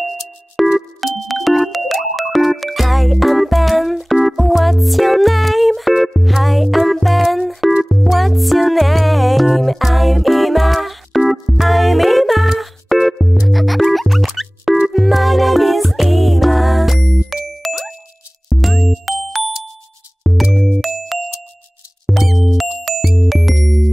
you.